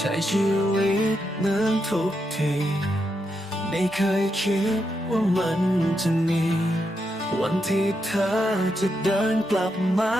ใช้ชีวิตเหมือนทุกที ไม่เคยคิดว่ามันจะมี วันที่เธอจะเดินกลับมา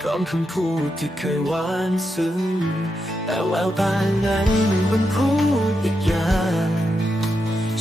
พร้อมคำพูดที่เคยหวานซึ้งแต่แววตานั้นมันพูดอีกอย่าง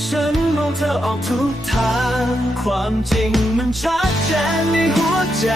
ฉันมองเธอออกทุกทาง ความจริงมันชัดเจนในหัวใจ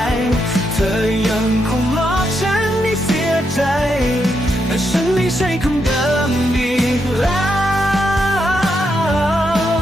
เธอยังคงหลอกฉันให้เสียใจ แต่ฉันไม่ใช่คนเดิมอีกแล้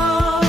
ว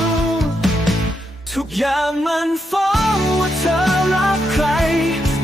ทุกอย่างมันฟ้องว่าเธอรักใคร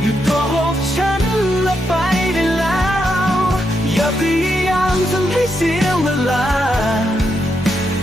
หยุดโกหกฉันและไปได้แล้ว อย่าพยายามทำให้เสียเวลา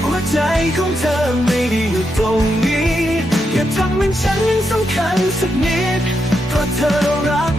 หัวใจของเธอไม่ได้อยู่ตรงนี้ อย่าทำให้ฉันยังสำคัญสักนิดเพราะเธอรัก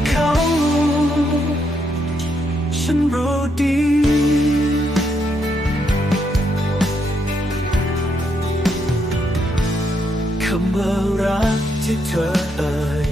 ำว่ารักที่เธอเอ่ย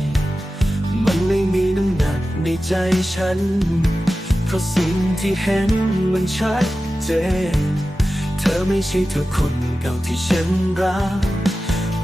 มันไม่มีน้ำหนักในใจฉัน เพราะสิ่งที่เห็นมันชัดเจน เธอไม่ใช่เธอคนเก่าที่ฉันรัก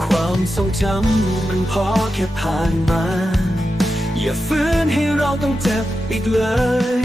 ความทรงจำมันพอแค่ผ่านมา อย่าฟื้นให้เราต้องเจ็บอีกเลย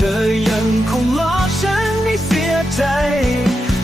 เธอยังคงหลอฉันให้เสียใจ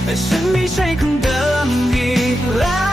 แต่ฉันไม่ใช่คนเดิมอีกแล้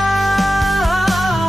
ว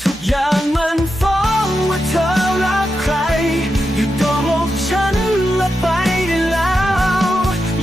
ทุกอย่างมันฟ้องว่าเธอรักใครหยุดโกหกฉันละไปได้แล้ว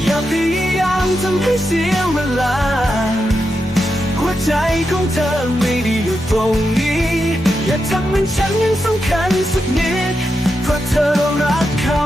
อย่าพยายามทำให้เสียเวลา หัวใจของเธอไม่ได้อยู่ตรงนี้ อย่าทำให้ฉันยังสำคัญสักนิด เพราะเธอรักเขา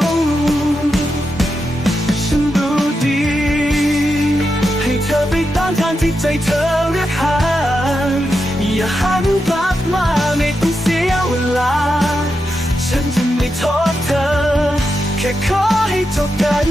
ฉันรู้ดี ให้เธอไปตามทางที่ใจเธอเรียกหา อย่าหันกลับมาไม่ต้องเสียเวลา ฉันจะไม่โทษเธอ แค่ขอให้จบกัน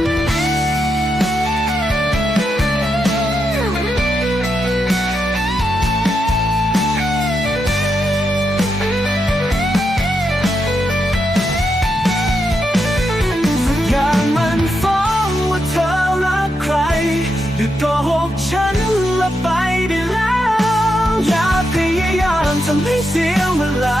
ทำให้เสียเวลา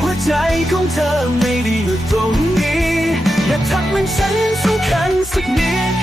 หัวใจของเธอไม่ได้อยู่ตรงนี้ อย่าทำให้ฉันสำคัญสักนิด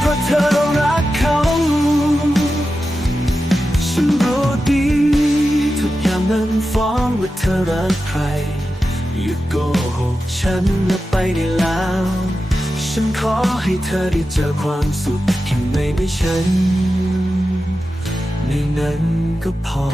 เพราะเธอรักเขา ฉันรู้ดีทุกอย่างนั้นฟ้องว่าเธอรักใครหยุดโกหกฉันและไปได้แล้ว ฉันขอให้เธอได้เจอความสุขที่ไม่ไม่ฉันในนั้นก็พอ